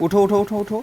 উঠো উঠো উঠো উঠো।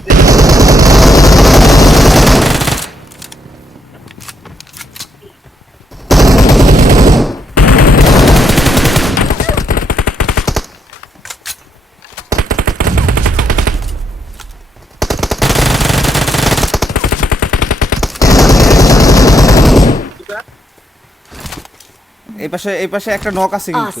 এই পাশে এই পাশে একটা নক আছে কিন্তু।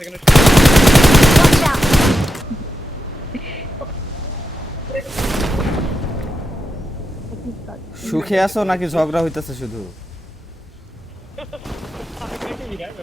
Awesome. Watch out. সুখে আছো নাকি ঝগড়া হইতাছে শুধু আরে আরে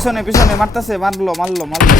পিছনে পিছনে মারতাছে মারলো মারলো মারলো।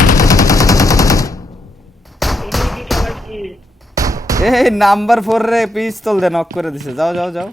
এই নাম্বার ফোর রে পিস্তল দে নক করে দিছে। যাও যাও যাও।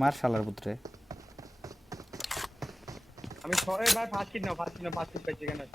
মার শালার পুত্রে। আমি ছয় বার ফার্স্ট হিট না হিট না হিট পাইছি এখানে।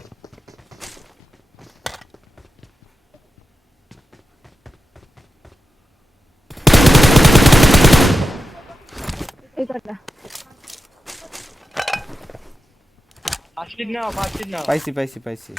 ফার্স্ট হিট না ফার্স্ট হিট না পাইছি পাইছি পাইছি।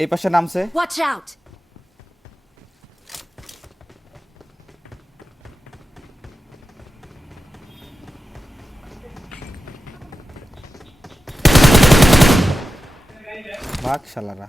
এই পাশে নামছে। Watch out. ভাগ শালারা।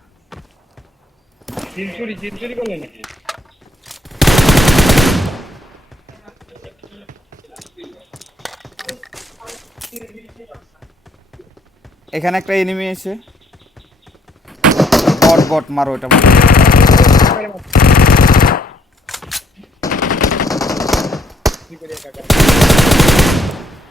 চিনচুরি চিনচুরি করলেন। নাকি এখানে একটা এনিমি আছে। বট বট মারো এটা মারো।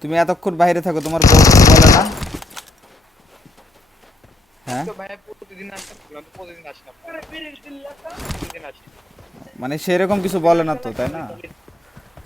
তুমি এতক্ষণ বাইরে থাকো তোমার কিছু বলে না। হ্যাঁ? তো ভাই প্রতিদিন আসতাম না প্রতিদিন আসি। না মানে সেরকম কিছু বলে না তো তাই না?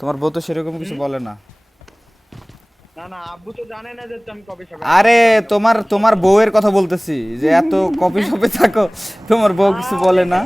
তোমার বউ তো সেরকম কিছু বলে না না না আব্বু তো জানে না যে আমি কবে সবাই আরে তোমার তোমার বউয়ের কথা বলতেছি যে এত কপি শপে থাকো তোমার বউ কিছু বলে না।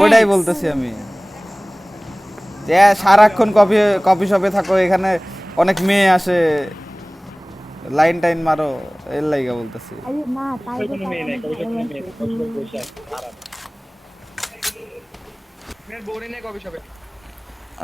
ওটাই বলতেছি আমি। যে সারাক্ষণ কপি কপি শপে থাকো এখানে অনেক মেয়ে আসে লাইন টাইন মারো এর লাইগা বলতেছি। মেয়ের বউরে নেই কবে সবে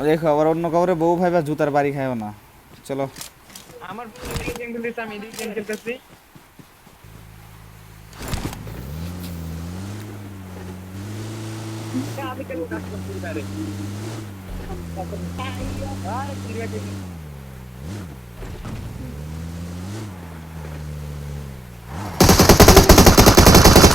দেখো আবার অন্য কাউরে বউ ভাইবা জুতার বাড়ি খায়ও না চলো আমার বউ এদিকে গেম খেলতেছে আমি এদিকে গেম খেলতেছি আমি কেন কাজ করতে পারি আরে কি রে কি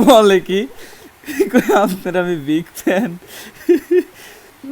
বলে কি আপনার আমি big fan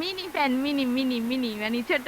mini fan mini mini mini মানে ছোট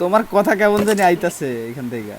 তোমার কথা কেমন জানি আইতাছে এখান থেকে।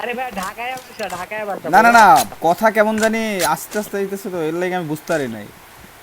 আরে ভাই ঢাকায় আসছে ঢাকায় না না না কথা কেমন জানি আস্তে আস্তে আইতেছে তো এর লাগে আমি বুঝতে পারি নাই।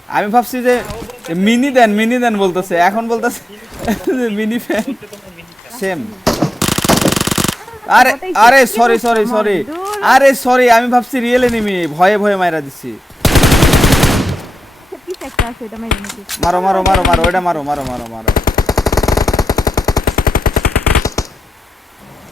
আমি ভাবছি যে মিনি দেন মিনি দেন বলতেছে। এখন বলতেছে মিনি ফ্যান সেম আরে আরে সরি সরি সরি আরে সরি আমি ভাবছি রিয়েল এনিমি ভয়ে ভয়ে মাইরা দিছি মারো মারো মারো মারো ওটা মারো মারো মারো মারো।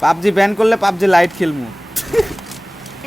পাবজি ব্যান করলে পাবজি লাইট খেলমু।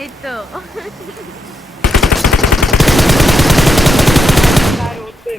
এই তো।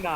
না।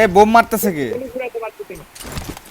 এ বোম মারতেছে কে? কোন ঘুরাতে পারতেছি না।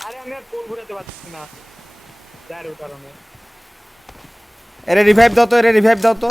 আরে আমি আর কোন ঘুরাতে পারতেছি না। যার কারণে। এরে রিভাইভ দাও তো এরে রিভাইভ দাও তো।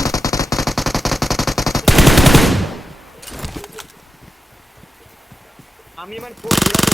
আমি আমার কোন ঘুরাতে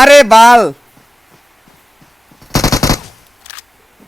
আরে বাল!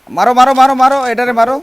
মারো মারো মারো মারো এটারে মারো।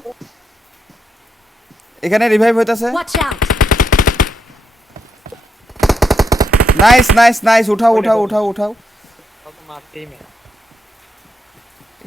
এখানে রিভাইভ হইতাছে। নাইস নাইস নাইস উঠাও উঠাও উঠাও উঠাও।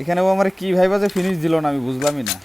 এখানে ও আমার কি ভাইবা যে ফিনিশ দিল না আমি বুঝলামই না।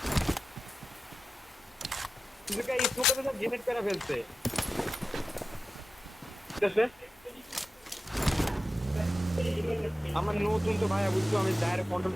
আমার নতুন তো ভাইয়া বুঝছ আমি ডাইরেক্ট কন্ট্রোল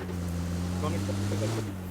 অনেক করতে পারছি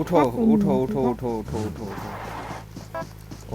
উঠো উঠো উঠো উঠো উঠো উঠো উঠো।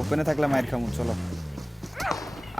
ওপেনে থাকলে মায়ের খামু চলো।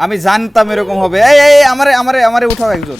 আমি জানতাম এরকম হবে। এই এই আমারে আমারে আমারে উঠাও একজন।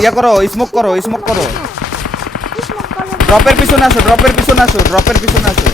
ইয়া করো স্মোক করো স্মোক করো। ড্রপের পিছনে আসো ড্রপের পিছনে আসো ড্রপের পিছনে আসো।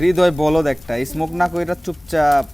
হৃদয় বলদ একটা স্মোক না কইরা চুপচাপ।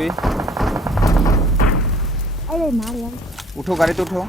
বে, আরে আরে উঠো গাড়িতে উঠো।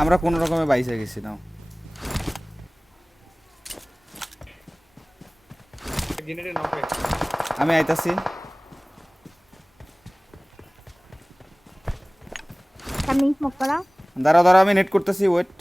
আমরা কোন রকমে বাইসে গেছি না জেনারেট নক আমি আইতাছি। সামনে স্মোক করা। দাঁড়াও দাঁড়াও আমি নেট করতেছি ওয়েট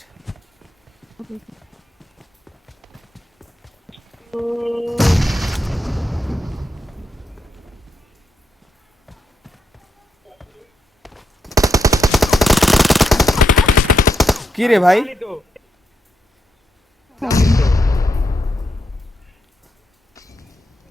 কি রে ভাই? তো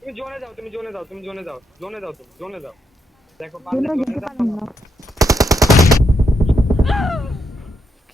তুমি জোনে যাও তুমি জোনে যাও তুমি জোনে যাও জোনে যাও তুমি জোনে যাও। দেখো পারলে জোনে যাও পারেন না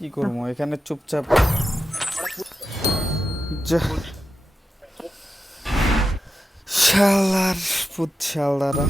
কি করব? এখানে চুপচাপ। শালার পুত শালারা।